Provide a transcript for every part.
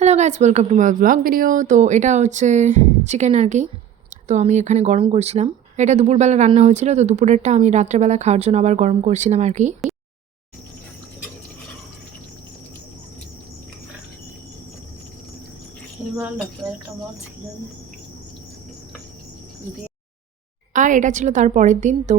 Hello guys welcome to my blog video তো এটা হচ্ছে চিকেন আর কি। তো আমি এখানে গরম করছিলাম। এটা দুপুরবেলা রান্না হয়েছিল, তো দুপুরেরটা আমি রাত্রেবেলা খাওয়ার জন্য আবার গরম করছিলাম আর কি। আর এটা ছিল তার পরের দিন, তো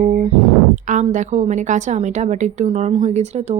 আম দেখো মানে কাঁচা আম এটা বাট একটু নরম হয়ে গেছিল, তো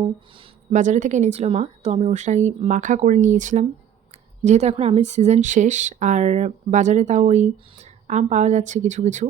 বাজারে থেকে এনেছিল মা, তো আমি ওটাই মাখা করে নিয়েছিলাম। যেহেতু এখন আমের সিজন শেষ, আর বাজারে তাও ওই আম পাওয়া যাচ্ছে কিছু কিছু,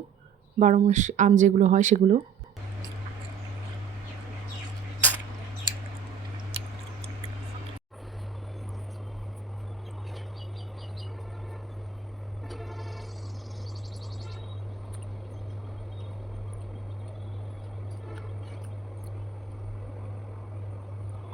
বারো মাস আম যেগুলো হয় সেগুলো।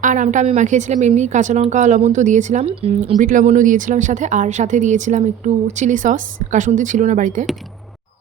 আর আমটা আমি মাখিয়েছিলাম, এমনি কাঁচা লঙ্কা, লবণ তো দিয়েছিলাম বিট লবণও দিয়েছিলাম সাথে, আর সাথে দিয়েছিলাম একটু চিলি সস, কাসুন্দি ছিল না বাড়িতে।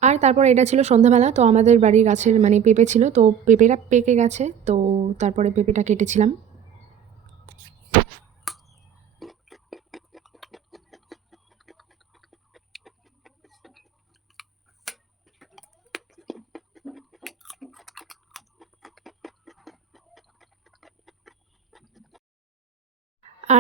আর তারপর এটা ছিল সন্ধ্যাবেলা, তো আমাদের বাড়ির গাছের মানে পেঁপে ছিল, তো পেঁপেটা পেকে গেছে, তো তারপরে পেঁপেটা কেটেছিলাম।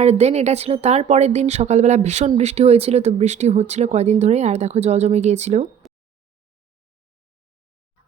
আর দেন এটা ছিল তার পরের দিন, সকালবেলা ভীষণ বৃষ্টি হয়েছিল, তো বৃষ্টি হচ্ছিল কয়দিন ধরে, আর দেখো জল জমে গিয়েছিল।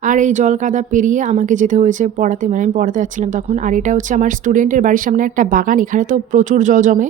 আর এই জল কাদা পেরিয়ে আমাকে যেতে হয়েছে পড়াতে মানে আমি পড়াতে যাচ্ছিলাম তখন, আর এটা হচ্ছে আমার স্টুডেন্টের বাড়ির সামনে একটা বাগান, এখানে তো প্রচুর জল জমে।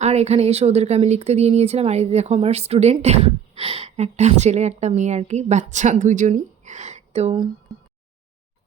আর এখানে এসে ওদেরকে আমি লিখতে দিয়ে নিয়েছিলাম, আর দেখো আমার স্টুডেন্ট একটা ছেলে, একটা মেয়ে আর কি, বাচ্চা দুজনই তো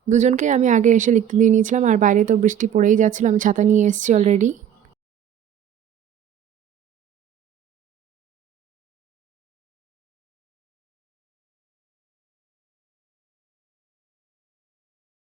দুজনকে আমি আগে এসে লিখতে দিয়ে নিয়েছিলাম, আর বাইরে তো বৃষ্টি পড়েই যাচ্ছিল, আমি ছাতা নিয়ে এসেছি অলরেডি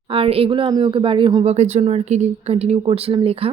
আর এগুলো আমি ওকে বাড়ির হোমওয়ার্কের জন্য আর কি কন্টিনিউ করছিলাম লেখা।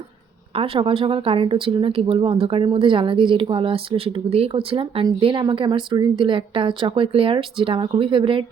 আর সকাল সকাল কারেন্টও ছিল না, কি বলব, অন্ধকারের মধ্যে জানলা দিয়ে যেটুকু আলো আসছিল সেটুকু দিয়েই করছিলাম। অ্যান্ড দেন আমাকে আমার স্টুডেন্ট দিল একটা চকো ক্লেয়ার্স যেটা আমার খুবই ফেভারেট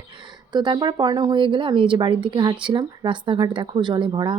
তো তারপরে পড়ানো হয়ে গেলে আমি এই যে বাড়ির দিকে হাঁটছিলাম, রাস্তাঘাট দেখো জলে ভরা।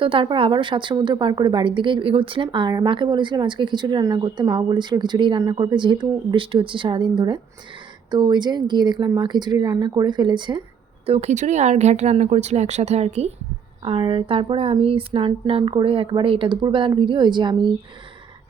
তো তারপর আবারও সাত সমুদ্র পার করে বাড়ির দিকে এগোচ্ছিলাম আর মাকে বলেছিলাম আজকে খিচুড়ি রান্না করতে, মাও বলেছিল খিচুড়ি রান্না করবে যেহেতু বৃষ্টি হচ্ছে সারাদিন ধরে। তো ওই যে গিয়ে দেখলাম মা খিচুড়ি রান্না করে ফেলেছে। তো খিচুড়ি আর ঘ্যাট রান্না করেছিল একসাথে আর কি। আর তারপরে আমি স্নান টান করে একবারে এটা দুপুরবেলার ভিডিও, ওই যে আমি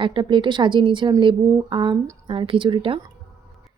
একটা প্লেটে সাজিয়ে নিয়েছিলাম লেবু, আম আর খিচুড়িটা।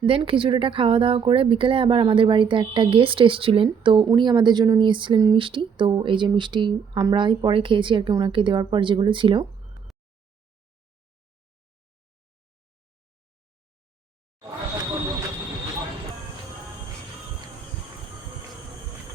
দেন খিচুড়িটা খাওয়া দাওয়া করে বিকেলে আবার আমাদের বাড়িতে একটা গেস্ট এসেছিলেন। তো উনি আমাদের জন্য নিয়ে এসেছিলেন মিষ্টি। তো এই যে মিষ্টি আমরাই পরে খেয়েছি আর কি ওনাকে দেওয়ার পর যেগুলো ছিল।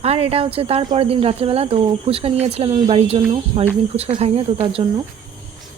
আর এটা হচ্ছে তারপরের দিন রাত্রেবেলা। তো ফুচকা নিয়েছিলাম আমি বাড়ির জন্য। অনেকদিন ফুচকা খাই না তো তার জন্য।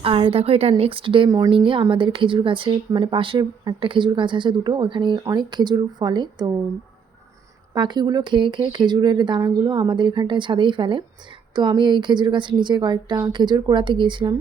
আর দেখো এটা নেক্সট ডে মর্নিংয়ে আমাদের খেজুর গাছে মানে পাশে একটা খেজুর গাছ আছে দুটো, ওখানে অনেক খেজুর ফলে, তো পাখিগুলো খেয়ে খেয়ে খেজুরের দানাগুলো আমাদের এখানটায় ছাদেই ফেলে। তো আমি এই খেজুর গাছের নিচে কয়েকটা খেজুর কুড়াতে গিয়েছিলাম,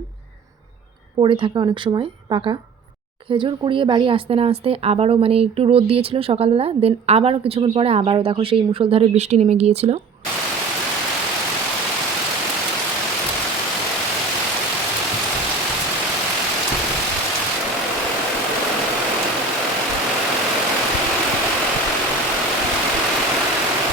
পড়ে থাকে অনেক সময়, পাকা। খেজুর কুড়িয়ে বাড়ি আসতে না আসতে আবারও মানে একটু রোদ দিয়েছিল সকালবেলা দেন আবারও কিছুক্ষণ পরে আবারও দেখো সেই মুষলধারে বৃষ্টি নেমে গিয়েছিল।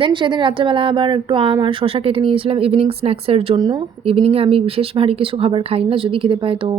দেন সেদিন রাত্রেবেলা আবার একটু আম আর শশা কেটে নিয়েছিলাম ইভিনিং স্ন্যাক্সের জন্য। ইভিনিংয়ে আমি বিশেষ ভারী কিছু খাবার খাই না যদি খেতে পাই তো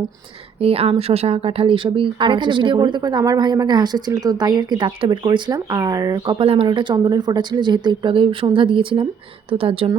এই আম শশা কাঁঠাল এইসবই আর এখানে ভিডিও করতে করতে আমার ভাই আমাকে হাসাচ্ছিল তো তাই আর কি দাঁতটা বের করেছিলাম। আর কপালে আমার ওটা চন্দনের ফোঁটা ছিল যেহেতু একটু আগে সন্ধ্যা দিয়েছিলাম তো তার জন্য।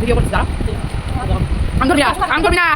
ভিডিও করছিস দাঁড়া আম ধরবি না আম ধরবি না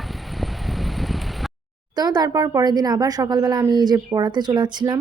তো তারপর পরের দিন আবার সকালবেলা আমি যে পড়াতে চলে যাচ্ছিলাম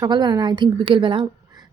সকালবেলা না আই থিঙ্ক বিকেলবেলা,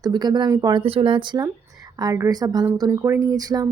তো বিকেলবেলা আমি পড়াতে চলে যাচ্ছিলাম আর ড্রেস আপ ভালো মতনই করে নিয়েছিলাম।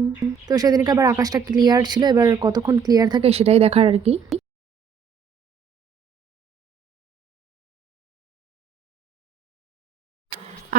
তো সেদিনকে আবার আকাশটা ক্লিয়ার ছিল, এবার কতক্ষণ ক্লিয়ার থাকে সেটাই দেখার আর কি।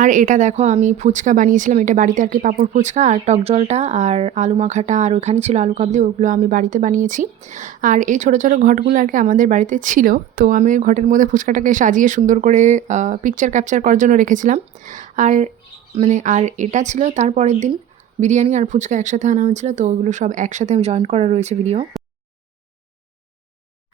আর এটা দেখো, আমি ফুচকা বানিয়েছিলাম। এটা বাড়িতে আর কি পাঁপড় ফুচকা আর টক জলটা আর আলু মাখাটা আর ওখানে ছিল আলু কাবলি, ওগুলো আমি বাড়িতে বানিয়েছি। আর এই ছোটো ছোটো ঘটগুলো আর কি আমাদের বাড়িতে ছিল। তো আমি ঘটের মধ্যে ফুচকাটাকে সাজিয়ে সুন্দর করে পিকচার ক্যাপচার করার জন্য রেখেছিলাম। আর মানে আর এটা ছিল তার পরের দিন বিরিয়ানি আর ফুচকা একসাথে আনা হয়েছিল। তো ওইগুলো সব একসাথে আমি জয়েন করা রয়েছে ভিডিও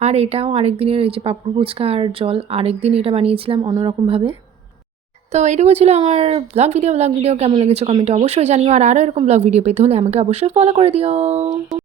আর এটাও আরেক দিনের এই যে পাপড় ফুচকা আর জল, আরেক দিন এটা বানিয়েছিলাম অন্যরকমভাবে। তো এইটুকু ছিল আমার ব্লগ ভিডিও ব্লগ ভিডিও কেমন লেগেছে কমেন্টে অবশ্যই জানিও। আর আরও এরকম ব্লগ ভিডিও পেতে হলে আমাকে অবশ্যই ফলো করে দিও।